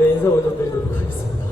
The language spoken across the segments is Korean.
인사 먼저 드리도록 하겠습니다.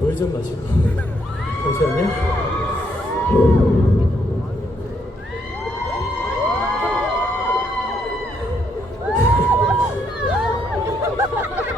물 좀 마시고 잠시만요.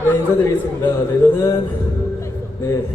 네 인사드리겠습니다. 네 저는 네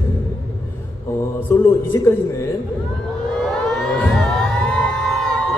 어, 솔로 이제까지는 어,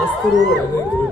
아스트로라는 그룹에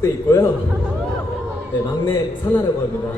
소속돼 있고요. 네 막내 사나라고 합니다.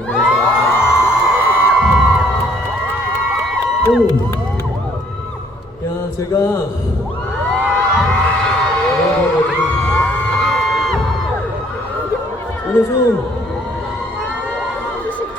네, 오, 야 제가 오늘 좀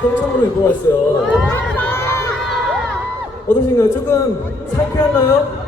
청청으로 입고 왔어요. 어떠신가요? 조금 상쾌한가요?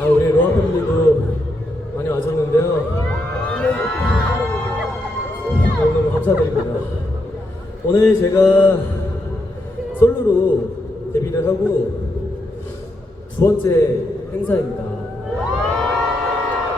아, 우리 로아 팬들도 많이 와줬는데요. 너무너무 감사드립니다. 오늘 제가 솔로로 데뷔를 하고 두 번째 행사입니다.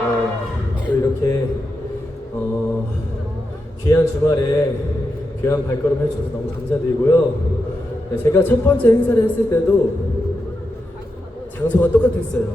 네, 또 이렇게 어, 귀한 주말에 귀한 발걸음 해주셔서 너무 감사드리고요. 네, 제가 첫 번째 행사를 했을 때도 장소가 똑같았어요.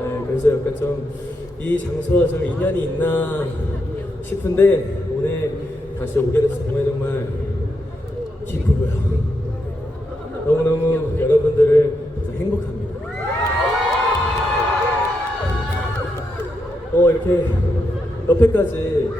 네, 그래서 약간 좀 이 장소와 좀 인연이 있나 싶은데 오늘 다시 오게 돼서 정말 정말 기쁘고요. 너무너무 여러분들을 봐서 행복합니다. 어 이렇게 옆에까지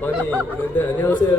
많이 있는데 안녕하세요.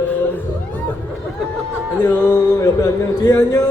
안녕 옆에 안녕 뒤에 안녕.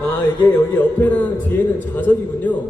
아 이게 여기 옆에랑 뒤에는 좌석이군요.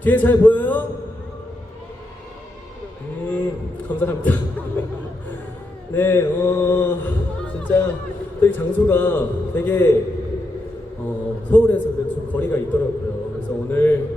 뒤에 잘 보여요? 음 감사합니다. 네, 어 진짜 또 이 장소가 되게 어, 서울에서 그래도 좀 거리가 있더라고요. 그래서 오늘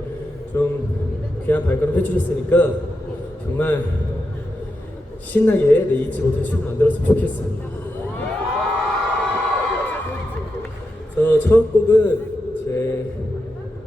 좀 귀한 발걸음 해주셨으니까 정말 신나게 내 잊지 못할 춤 만들었으면 좋겠습니다. 그래서 첫 곡은 제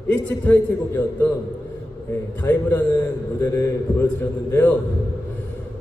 1집 타이틀곡이었던 네, 다이브라는 무대를 보여드렸는데요.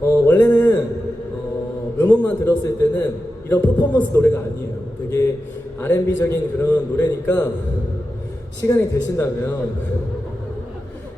어, 원래는 어, 음원만 들었을 때는 이런 퍼포먼스 노래가 아니에요. 되게 R&B적인 그런 노래니까 시간이 되신다면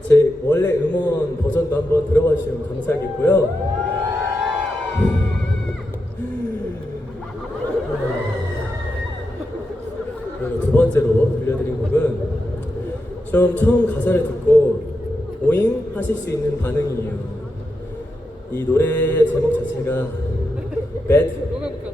제 원래 음원 버전도 한번 들어봐 주시면 감사하겠고요. 그리고 두 번째로 들려드린 곡은 좀 처음 가사를 듣고 오잉 하실 수 있는 반응이에요. 이 노래 제목 자체가 Bad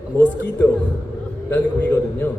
Mosquito라는 곡이거든요.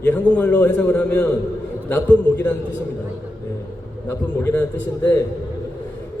이게 한국말로 해석을 하면 나쁜 목이라는 뜻입니다. 네, 나쁜 목이라는 뜻인데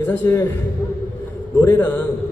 사실 노래랑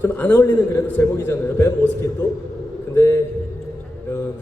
좀 안 어울리는 그래도 제목이잖아요. Bad Mosquito. 근데 어,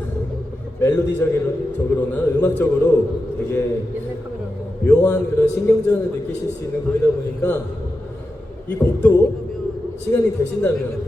멜로디적으로나 음악적으로 되게 어, 묘한 그런 신경전을 느끼실 수 있는 곡이다 보니까 이 곡도 시간이 되신다면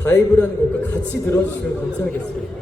다이브라는 곡과 같이 들어주시면 감사하겠습니다.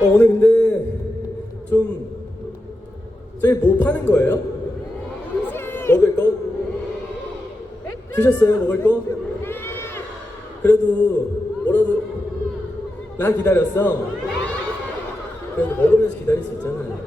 어, 오늘 근데 좀 저기 뭐 파는 거예요? 먹을 거? 드셨어요? 먹을 거? 그래도 뭐라도 나 기다렸어. 그래도 먹으면서 기다릴 수 있잖아요.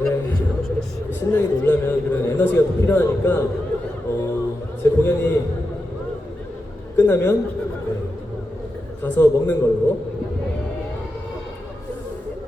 이제 신나게 놀라면 그런 에너지가 더 필요하니까 어, 제 공연이 끝나면 네, 가서 먹는 걸로.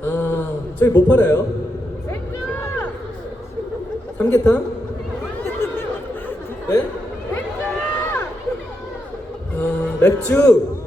아 저기 뭐 팔아요? 삼계탕? 네? 아 맥주.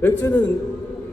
맥주는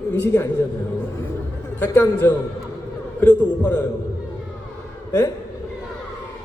음식이 아니잖아요. 닭강정. 그리고 또뭐 팔아요? 네?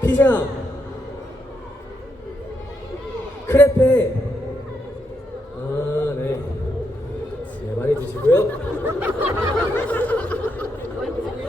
피자. 크레페. 아, 네. 네, 많이 드시고요.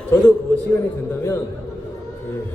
저도 뭐 시간이 된다면 그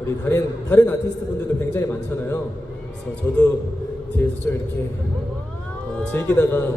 우리 다른 다른 아티스트 분들도 굉장히 많잖아요. 그래서 저도 뒤에서 좀 이렇게 어, 즐기다가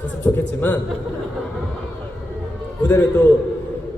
갔으면 좋겠지만 무대를 또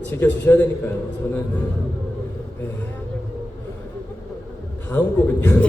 즐겨 주셔야 되니까요. 저는 네. 다음 곡은요.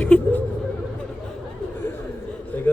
제가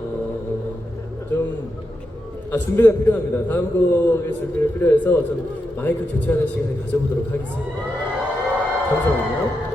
어, 좀 아, 준비가 필요합니다. 다음 곡의 준비가 필요해서 좀 마이크 교체하는 시간을 가져보도록 하겠습니다. 잠시만요.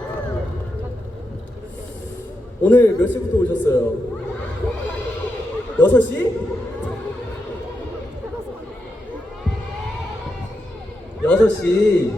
오늘 몇 시부터 오셨어요? 6시? 6시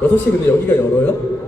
6시 근데 여기가 열어요?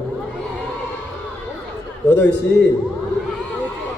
8시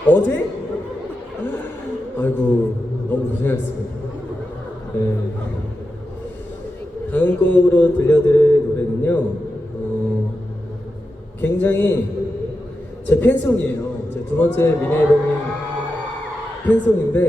어제? 아이고 너무 고생하셨습니다 네. 다음 곡으로 들려드릴 노래는요 어, 굉장히 제 팬송이에요 제 두 번째 미니 앨범인 팬송인데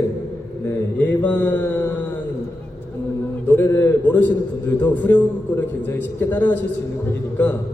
네, 일반 음, 노래를 모르시는 분들도 후렴구를 굉장히 쉽게 따라하실 수 있는 곡이니까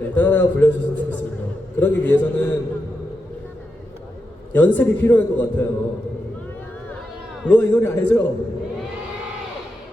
네, 따라 불러주셨으면 좋겠습니다. 그러기 위해서는 연습이 필요할 것 같아요. 로아 이 노래 알죠?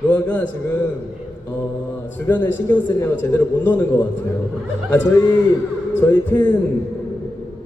로아가 지금 어, 주변에 신경 쓰려고 제대로 못 노는 것 같아요. 아 저희 저희 팬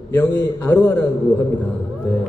명이 아로하라고 합니다. 네.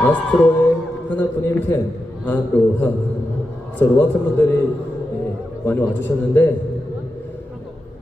아스트로의 하나뿐인 팬 아로하 그래서 로아 팬 분들이 네, 많이 와주셨는데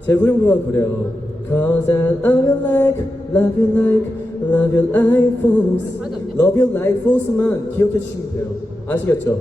제 후렴구가 그래요 Cause I love you like, love you like, love you like fools Love you like fools만 기억해 주시면 돼요 아시겠죠?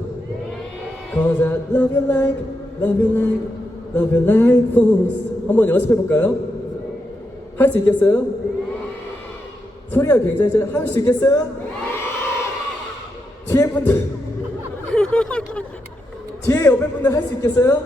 Cause I love you like, love you like, love you like fools 한번 연습해 볼까요? 할 수 있겠어요? 소리가 굉장히 할수 있겠어요? 뒤에 분들 뒤에 옆에 분들 할 수 있겠어요?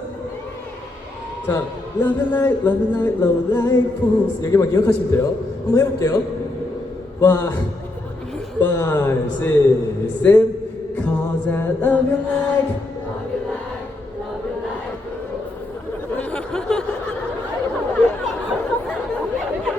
자, love you like, love you like, love you like fools 여기만 기억하시면 돼요. 한번 해볼게요. One, five, six, seven. Cause I love you like.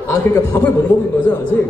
아, 그러니까 밥을 못 먹은 거죠 아직?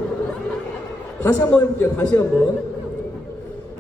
다시 한번 해볼게요. 다시 한번.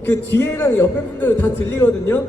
그 뒤에랑 옆에 분들 다 들리거든요.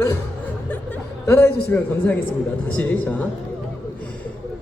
따라해 주시면 감사하겠습니다. 다시 자.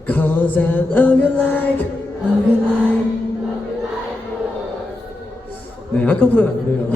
Cause I love you like, love you like. 네, 아까보다 낫네요.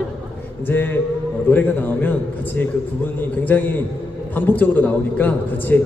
이제 어, 노래가 나오면 같이 그 부분이 굉장히 반복적으로 나오니까 같이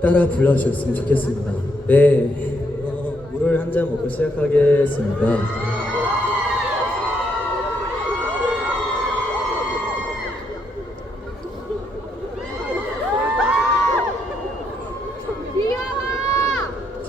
따라 불러주셨으면 좋겠습니다. 네, 어, 물을 한 잔 먹고 시작하겠습니다.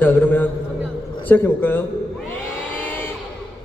자 그러면 시작해 볼까요?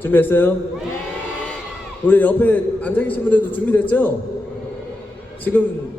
준비했어요? 우리 옆에 앉아 계신 분들도 준비됐죠? 지금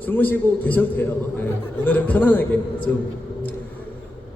주무시고 계셔도 돼요. 네, 오늘은 편안하게 좀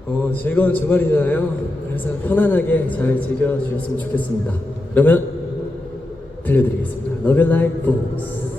어, 즐거운 주말이잖아요. 그래서 편안하게 잘 즐겨 주셨으면 좋겠습니다. 그러면 들려드리겠습니다. Love You Like Fools.